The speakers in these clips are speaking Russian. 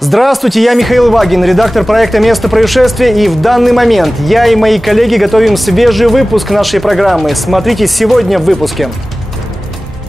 Здравствуйте, я Михаил Вагин, редактор проекта «Место происшествия», и в данный момент я и мои коллеги готовим свежий выпуск нашей программы. Смотрите сегодня в выпуске.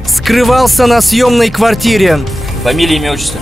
Скрывался на съемной квартире. Фамилия, имя, отчество.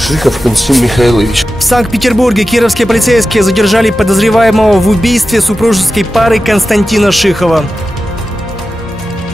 Шихов Константин Михайлович. В Санкт-Петербурге кировские полицейские задержали подозреваемого в убийстве супружеской пары Константина Шихова.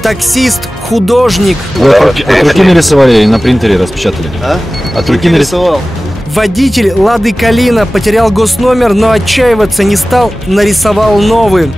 Таксист, художник, Вы от, руки- нарисовали или на принтере распечатали? А? От руки нарисовали. Водитель Лады Калина потерял госномер, но отчаиваться не стал, нарисовал новый.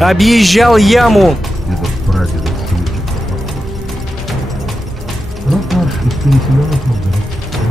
Объезжал яму.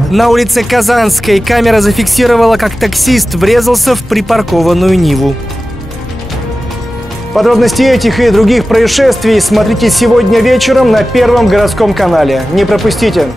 На улице Казанской камера зафиксировала, как таксист врезался в припаркованную Ниву. Подробности этих и других происшествий смотрите сегодня вечером на Первом городском канале. Не пропустите.